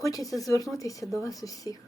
Хочеться звернутися до вас усіх.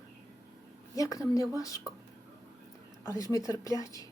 Як нам не важко, але ж ми терплячі,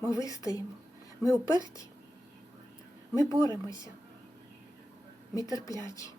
ми вистоїмо, ми уперті, ми боремося, ми терплячі.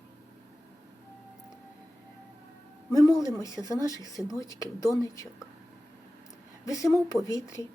Ми молимося за наших синочків, донечок, висимо в повітрі,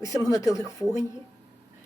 висимо на телефоні,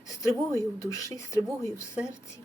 з тривогою в душі, з тривогою в серці.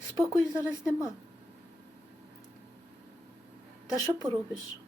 Спокою зараз нема. Та що поробиш?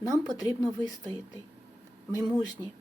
Нам потрібно вистояти. Ми мужні.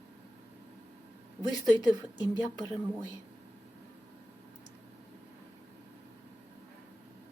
Вистояти в ім'я перемоги.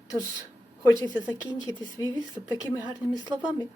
Тож хочеться закінчити свій виступ такими гарними словами.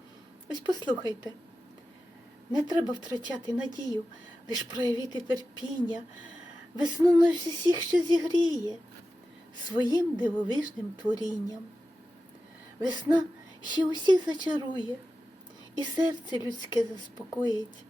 Ось послухайте. Не треба втрачати надію, лиш проявити терпіння, весну на всіх, що зігріє, своїм дивовижним творінням. Весна ще усіх зачарує, і серце людське заспокоїть,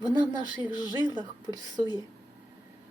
вона в наших жилах пульсує,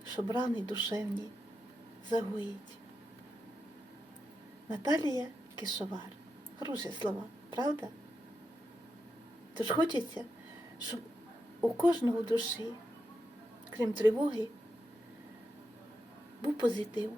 щоб рани душевні загоїть. Наталія Кишовар. Хороші слова, правда? Тож хочеться, щоб у кожного душі, крім тривоги, був позитив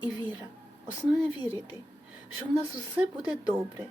і віра. Основне вірити, що в нас усе буде добре,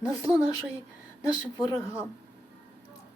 на зло нашої, нашим ворогам,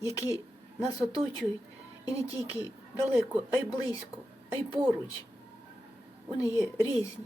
які нас оточують і не тільки далеко, а й близько, а й поруч. Вони є різні,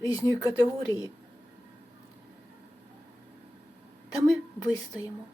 різної категорії. Та ми вистоїмо.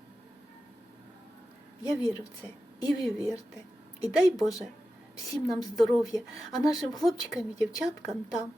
Я вірю в це, і ви вірте. І дай Боже всім нам здоров'я, а нашим хлопчикам і дівчаткам там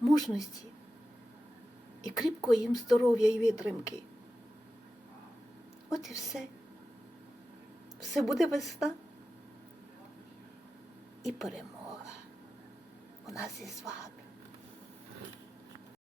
мужності і кріпко їм здоров'я і витримки. От і все. Все буде весна і перемога у нас із вами.